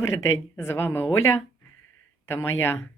Добрий день, з вами Оля та моя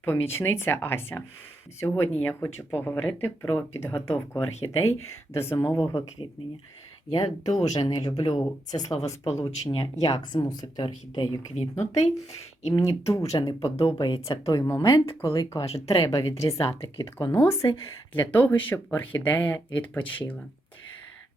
помічниця Ася. Сьогодні я хочу поговорити про підготовку орхідей до зимового квітнення. Я дуже не люблю це словосполучення, як змусити орхідею квітнути. І мені дуже не подобається той момент, коли кажуть, треба відрізати квітконоси для того, щоб орхідея відпочила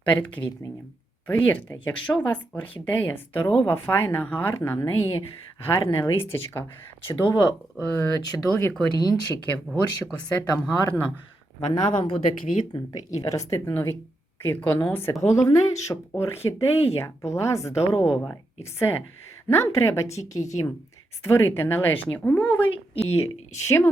перед квітненням. Повірте, якщо у вас орхідея здорова, файна, гарна, в неї гарне листячко, чудово, е, чудові корінчики, в горщику все там гарно, вона вам буде квітнути і ростити нові квітконоси. Головне, щоб орхідея була здорова і все. Нам треба тільки їм створити належні умови, і ще ми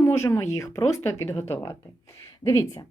можемо їх просто підготувати. Дивіться,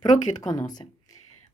про квітконоси.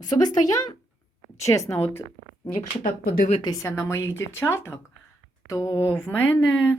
Особисто я чесно, от якщо так подивитися на моїх дівчаток, то в мене,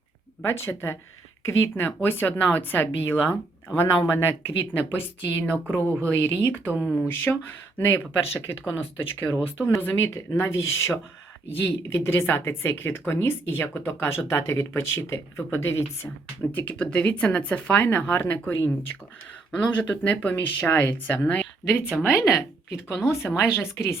бачите, квітне ось одна оця біла. Вона у мене квітне постійно круглий рік, тому що в неї, по-перше, квітконос точки росту. Розумієте, навіщо їй відрізати цей квітконіс і, як ото кажуть, дати відпочити. Ви подивіться. Тільки подивіться на це файне, гарне корінечко. Воно вже тут не поміщається. Дивіться, в мене квітконоси майже скрізь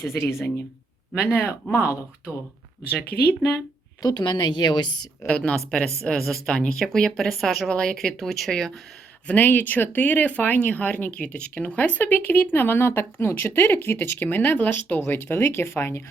зрізані. В мене мало хто вже квітне. Тут в мене є ось одна з, перес... з останніх, яку я пересаджувала я квітучою. В неї чотири файні гарні квіточки. Ну, хай собі квітне, вона так, ну, чотири квіточки мене влаштовують, великі, файні.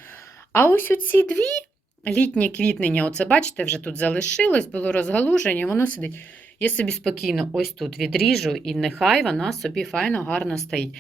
А ось оці дві літні квітнення, оце, бачите, вже тут залишилось, було розгалуження, воно сидить. Я собі спокійно ось тут відріжу, і нехай вона собі файно, гарно стоїть.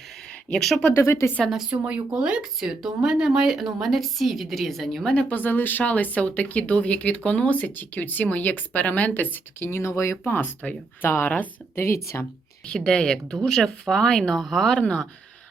Якщо подивитися на всю мою колекцію, то в мене, май... ну, в мене всі відрізані. У мене позалишалися такі довгі квітконоси, тільки ці мої експерименти з тканіновою пастою. Зараз, дивіться, орхідеєк дуже файно, гарно.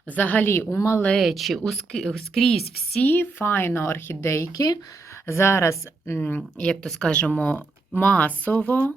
Взагалі, у малечі, у ск- скрізь всі файно орхідейки. Зараз, як то скажемо, масово,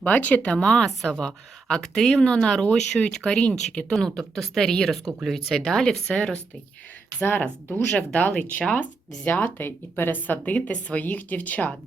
бачите, масово активно нарощують корінчики, ну, тобто старі розкуклюються і далі все ростить. Зараз дуже вдалий час взяти і пересадити своїх дівчат.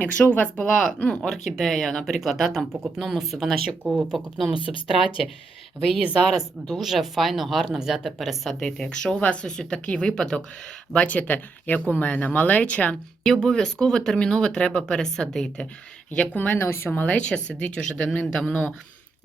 Якщо у вас була ну, орхідея, наприклад, да, там покупному, вона ще ку- покупному субстраті, ви її зараз дуже файно, гарно взяти пересадити. Якщо у вас ось такий випадок, бачите, як у мене, малеча, і обов'язково терміново треба пересадити. Як у мене ось у малеча сидить уже давним-давно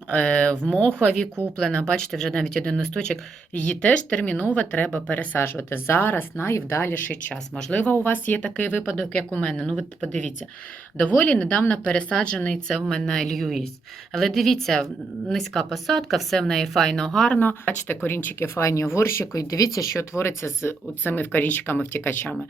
в мохові куплена, бачите, вже навіть один листочок, її теж терміново треба пересаджувати. Зараз найвдаліший час. Можливо, у вас є такий випадок, як у мене. Ну, ви подивіться, доволі недавно пересаджений це в мене Льюіс. Але дивіться, низька посадка, все в неї файно, гарно. Бачите, корінчики файні в горщику, і дивіться, що твориться з цими корінчиками втікачами.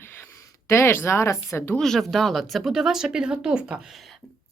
Теж зараз це дуже вдало. Це буде ваша підготовка.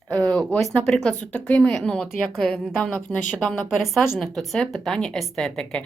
Е, Ось, наприклад, з такими, ну, от як е, недавно, нещодавно пересаджених, то це питання естетики.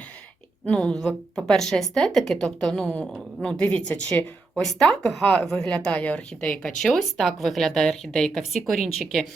Ну, по-перше, естетики, тобто, ну, ну, дивіться, чи ось так виглядає орхідейка, чи ось так виглядає орхідейка. Всі корінчики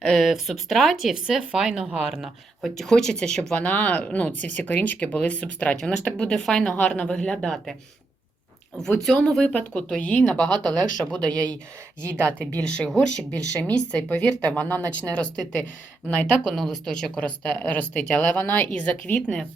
е, в субстраті, все файно, гарно. Хоч хочеться, щоб вона, ну, ці всі корінчики були в субстраті. Вона ж так буде файно, гарно виглядати. В цьому випадку то їй набагато легше буде їй, їй дати більший горщик, більше місця. І повірте, вона почне ростити, вона і так воно листочок росте, ростить, але вона і заквітне.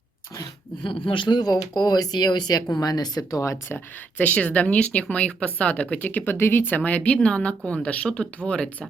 Можливо, у когось є ось як у мене ситуація. Це ще з давнішніх моїх посадок. От тільки подивіться, моя бідна анаконда, що тут твориться?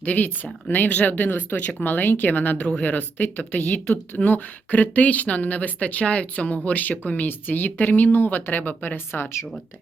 Дивіться, в неї вже один листочок маленький, вона другий ростить. Тобто їй тут ну, критично не вистачає в цьому горщику місця. Її терміново треба пересаджувати.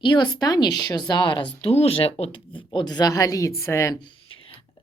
І останнє, що зараз дуже, от, от взагалі, це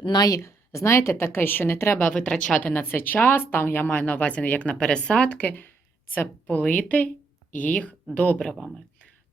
най, знаєте, таке, що не треба витрачати на це час, там я маю на увазі як на пересадки, це полити їх добривами.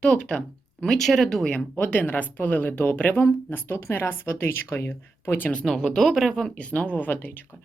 Тобто ми чередуємо один раз полили добривом, наступний раз водичкою, потім знову добривом і знову водичкою.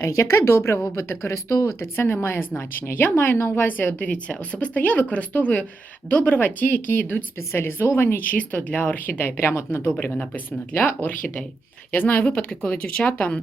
Е, Яке добриво будете використовувати, це не має значення. Я маю на увазі, дивіться, особисто я використовую добрива, ті, які йдуть спеціалізовані чисто для орхідей. Прямо от на добриві написано для орхідей. Я знаю випадки, коли дівчата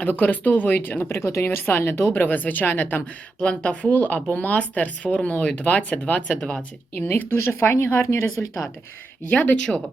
використовують, наприклад, універсальне добриво, звичайно, там плантафол або мастер з формулою 20-20-20. І в них дуже файні гарні результати. Я до чого?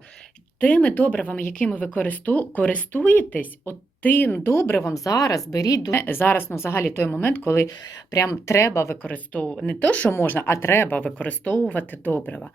тими добривами, якими ви користу- користуєтесь, от тим добривом зараз беріть зараз, ну, взагалі той момент, коли прям треба використовувати не то, що можна, а треба використовувати добрива.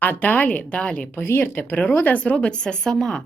А далі, далі, повірте, природа зробить все сама.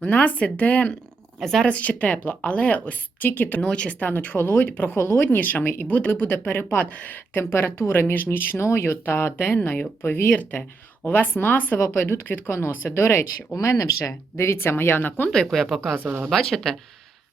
У нас іде зараз ще тепло, але ось тільки ночі стануть холод... прохолоднішими і буде, буде перепад температури між нічною та денною, повірте, у вас масово пойдуть квітконоси. До речі, у мене вже, дивіться, моя анаконда, яку я показувала, бачите?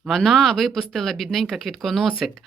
Вона випустила бідненька квітконосик.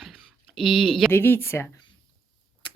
І я- дивіться,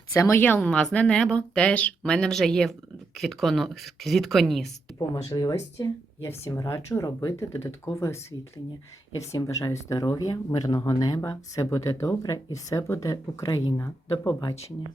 це моє алмазне небо теж. У мене вже є квітконо... квітконіс. По можливості я всім раджу робити додаткове освітлення. Я всім бажаю здоров'я, мирного неба, все буде добре і все буде Україна. До побачення.